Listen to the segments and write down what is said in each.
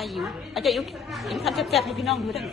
ตาหิวอาจจะยุกินคำแซ่บๆให้พี่น้องดูด้วย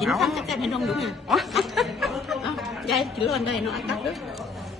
กินคำแซ่บๆให้น้องดูไงอ๋อเอายายกินร้อนได้เนาะอะตักด้วย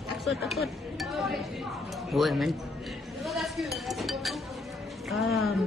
ตักสดตักสดโอ้ยมันอืม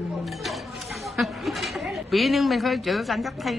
ปีนึงไม่เคยเจอกันสักที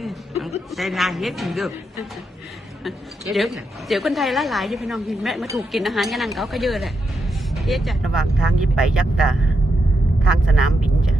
แต่นานเฮ็ดถึงเดือเดี๋ยวเดี๋ยวคนไทยละหลายอยู่พี่น้องแม่มาถูกกินอาหารยานังเขาก็เยอะแหละเจ๊จ้ะระหว่างทางยิบไปยักษ์ตาทางสนามบินจ้ะตัด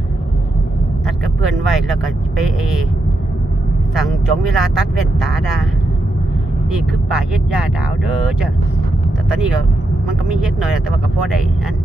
กับเพื่อนไว้แล้วก็ไปเอ สั่งจองเวลาตัดแว่นตาดา นี่คือป่าเฮ็ดยาดาวเด้อจ้ะแต่ตอนนี้ก็มันก็มีเฮ็ดหน่อยแต่ว่าก็พอได้อัน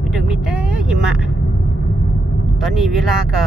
มีถึงมีแต่หิมะ ตอนนี้เวลาก็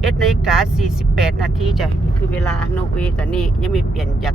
เอ็ดนาฬิกาสี่สิบแปดนาทีจ้ะนี่คือเวลานกเวตอนนี้ยังไม่เปลี่ยนจาก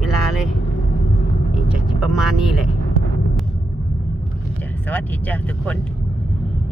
เวลาเลยนี่จะประมาณนี้แหละจ้ะสวัสดีจ้ะทุกคน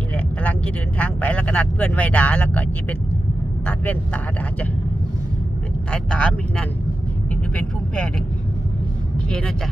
นี่แหละกำลังจะเดินทางไปแล้วก็นัดเพื่อนไว้ดา แล้วก็จะเป็นตัดแว่นตาดาจ้ะแว่นตาตาไม่นั่นนี่จะเป็นพุ่มแพรเด็กโอเคนะจ้ะ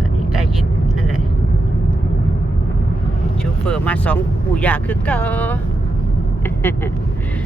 ตอนนี้ใกล้ยินนั่นแหละชูเฟอร์มาสองปู่ยาคือเก็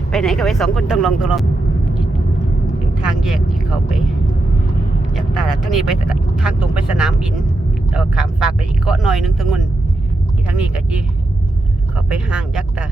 ไปไหนก็ไปสองคนต้องลองต้องลองถึงทางแยกที่เขาไป อยากตาทางนี้ไปทางตรงไปสนามบินแล้วขามฝากไปอีกเกาะหน่อยนึงทั้งหมดที่ทางนี้ก็จีเขาไปห้างยักษ์ตา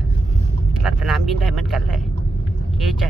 ลัดสนามบินได้เหมือนกันเลยโอเคจ้ะ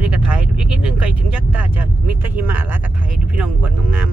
นนี้ก็ถ่ายดูอีกนิดนึงก็ถึงยักษ์ตาจ้ะมิตรหิมะล้วก็ถ่ายดูพี่น้องวนงาม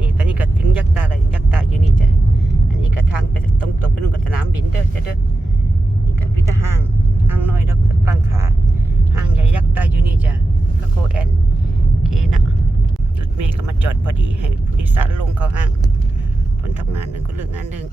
นี่ตอนนี้ก็ถึงยักษ์ตาแล้วยักษ์ตาอยู่นี่จ้ะอันนี้ก็ทางไปตรงตรงไปนู่นกับสนามบินเด้อจ้ะเด้อนี่ก็พิธห้างห้างน้อยดอกตังคาห้างใหญ่ยักษ์ตาอยู่นี่จ้ะก็โคแอนโอเคนะ เมย์ก็มาจอดพอดีให้ผู้โดยสารลงเขาห้าง คนทำงานหนึ่งคนเลิกงานหนึ่ง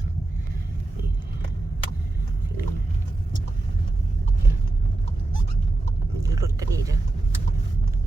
นี่รถกันนี่เด้อ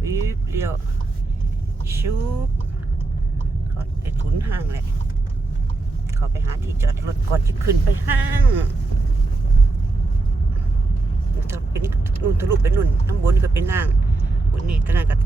วิบเลี้ยวชุบก็ไปทุนห้างแหละเขาไปหาที่จอดรถก่อนจะขึ้นไปห้างจะเป็นนุ่นทะลุไปนุ่นน้ำบนก็เป็นห้างบนนี้ตั้งนั้นก็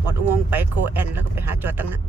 หมดอุโมงค์ไปโคแอน แล้วก็ไปหาจอดตั้งนั้น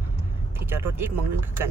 ที่จอดรถอีกมองหนึงคือกัน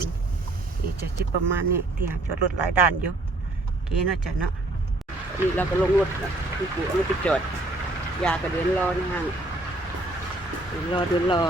นี่จะจิประมาณนี้ที่หาจอดรถหลายด้านอยู่กีเนาะจ้ะเนาะนี่เราก็ลงรถคือกูเอารถไปจอดยาก็เดินรอในห้างเดินรอเดินรอ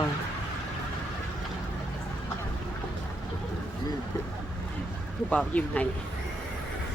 ผู้บ่าวยิ้มให้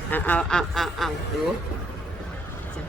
เอาเอาเอาเอาเอาดูจ้ะ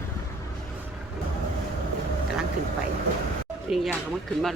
กำลังขึ้นไปนี่ยากมันขึ้นมา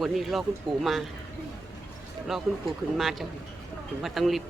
วันนี้รอคุณปู่มา รอคุณปู่ขึ้นมาจะถึงว่าต้องรีบ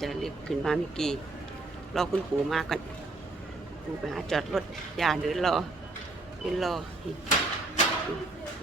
จะรีบขึ้นมาเมื่อกี้รอคุณปู่มาก่อนปู่ไปหาจอดรถยาเดินรอเดินรอ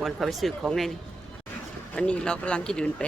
วันเขาไปซื้อของในนี่ตอนนี้เรากำลังจะเดินไป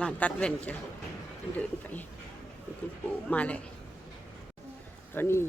ร้านตัดแว่นจะเดินไปคุณปู่มาเลยตอนนี้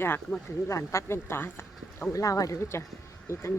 อยากมาถึงร้านตัดแว่นตาต้องเวลาไว้เดี๋ยวจ้ะนี่ต้ง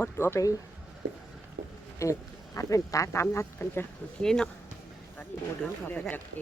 อตัวไปเอ็ดตัดแว่นตาตามนัดกันจ้ะโอเคเนาะตอนนี้โอ้เดินเข้าไปแล้วเอ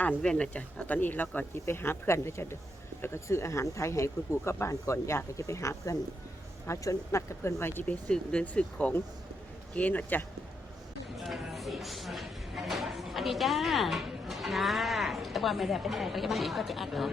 อ่านแว่นนะจ้ะแล้วตอนนี้เราก่อนจะไปหาเพื่อนด้วยจ้ะเด้อแล้วก็ซื้ออาหารไทยให้คุณปู่กลับบ้านก่อนอยากจะไปหาเพื่อนพาชวนนัดกับเพื่อนไว้จะไปซื้อเดินซื้อของเกเนาะจ้ะสวัสดีจ้านะแต่ว่าไม่ได้เป็นไรก็จะมาเองก็จะอัดเนาะ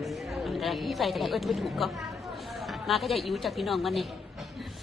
แต่ที่ใส่แต่เออไม่ถูกก็นาก็จะอิวจากพี่น้องวันนี้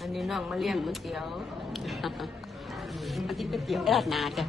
อันนี้น้องมาเลี้ยงก๋วยเตี๋ยวอันที่เป็นเตี๋ยวราดนาจ้ะ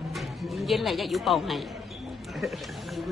เย็นไหลจะอิวเป่าให้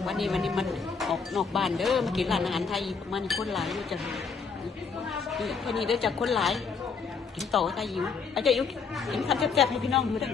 วันนี้วันนี้มันออกนอกบ้านเด้อมากินร้านอาหารไทยมันคนหลายด้วยจ้ะนี่แค่นี้เด้อจากคนหลายกินต่อตาอิวอาจจะอิวกินคำแซ่บๆให้พี่น้องดูด้วย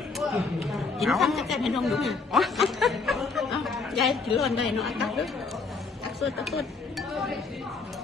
กินคำแซ่บๆให้น้องดูไงเอายายกินร้อนได้เนาะอะตักด้วยตักสดตักสด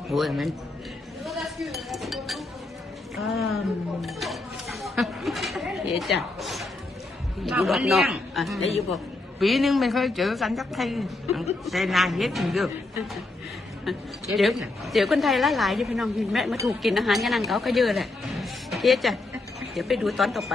โอ้ยมันอืม เดี๋ยวจ้ะอยู่รอบนอกอะได้อยู่บอกปีนึงไม่เคยเจอกันสักทีแต่นานเฮ็ดถึงเดือเดี๋ยวเดี๋ยวคนไทยละหลายอยู่พี่น้องแม่มาถูกกินอาหารยานังเขาก็เยอะแหละเดี๋ยวจ้ะเดี๋ยวไปดูตอนต่อไป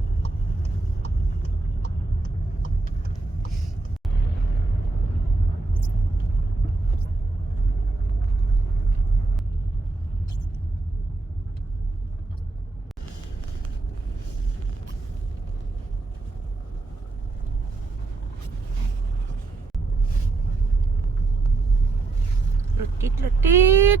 ติดรถติด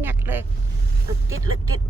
แงกเลยรถติดรถติด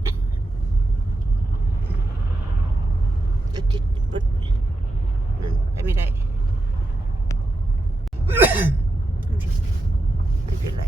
รถติดรถนั่นไปไม่ได้ไม่เป็นไร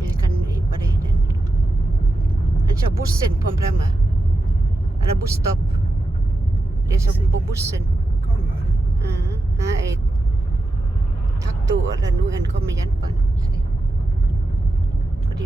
นี่กันอีกประเด็นอันจะบุษเซนพร้อมแล้วมั้ยอันนั้นบุษสต็อปเดี๋ยวจะบุษเซน Kommer. Ah, ah, eh. Tack då, eller nu en kommer igen på en. Se. Fordi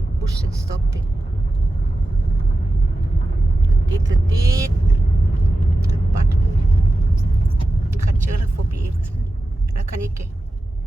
bussen stopper. Dit og dit. Bart. Jeg kan kjøre forbi. Eller kan ikke.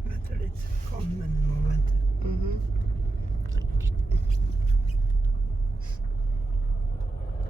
Vänta lite. Kom, men du må vänta. Mhm.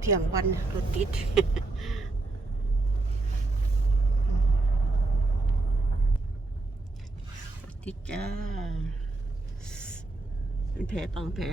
Tia เที่ยงวันรถติดรถติดจ้า เป็นแผลปังแผล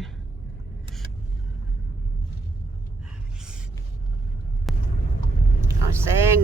เอาแซง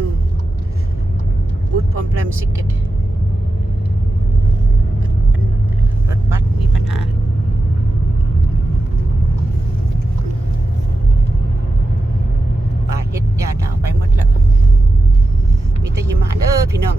บูธพอมแพลมซิกเก็ตรถบัสมีปัญหาป่าเฮ็ดยาดาวไปหมดแล้ว มีแต่หิมะเด้อพี่น้อง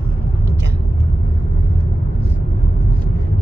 จ้ะ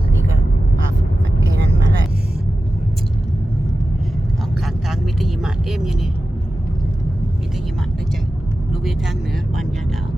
อันนี้ก็ป่าไอ้นั้นมาเลยของข้างทางมีแต่หิมะเต็มอยู่นี่ มีแต่หิมะเด้อจ้ะดูไป ทางเหนือวันยาดาว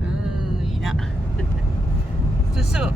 เอ้ยนะสู้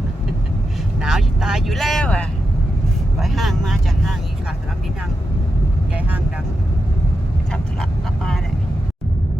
ๆหนาวจะตายอยู่แล้วอะไปห้างมาจากห้างอีกค่ะสำหรับพี่นั่งใหญ่ห้างดังทำธุระกับป้าเลย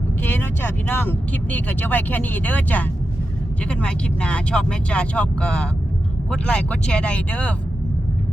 โอเคเนาะจ้ะพี่น้อง คลิปนี้ก็จะไว้แค่นี้เด้อจ้ะเจอกันใหม่คลิปหน้าชอบไหมจ้าชอบก็กดไลค์กดแชร์ได้เด้อ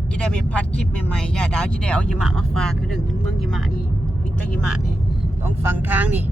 จะได้ไม่พลาดคลิปใหม่ๆอย่าดาวจะได้เอาหิมะมาฝากคือหนึ่งเมืองหิมะนี่มีแต่หิมะนี่ต้องฟังทางนี่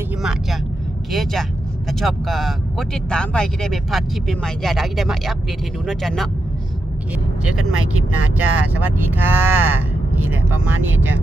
แต่หิมะจ้ะเคจ้ะถ้าชอบก็กดติดตามไปจะได้ไม่พลาดคลิปใหม่ๆอย่าดาวจะได้มาอัปเดตให้หนูนาะจ๊ะเนาะเคเจอกันใหม่คลิปหน้าจ้าสวัสดีค่ะ นี่แหละประมาณนี้จ้ะ